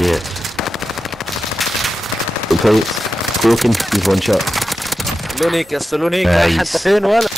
shit. Okay, it's broken. He's one shot. لونيك يا اسطى لونيك Nice. رايح انت فين ولا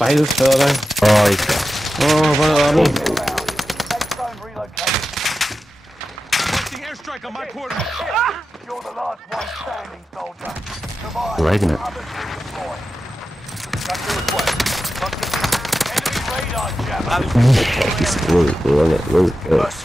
بعيد في والله Oh, he's got. اه بقى امين Safe zone relocated. Requesting airstrike on my coordinates. You're the last one standing, soldier. Survive. Lagging it. Others will deploy. That's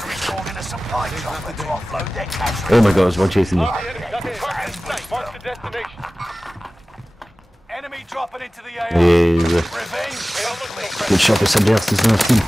your Oh my god, there's one chasing me. Enemy dropping into the Good shot, but somebody else, there's another team.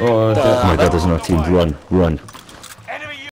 Oh, oh my god, there's another team. Run, run.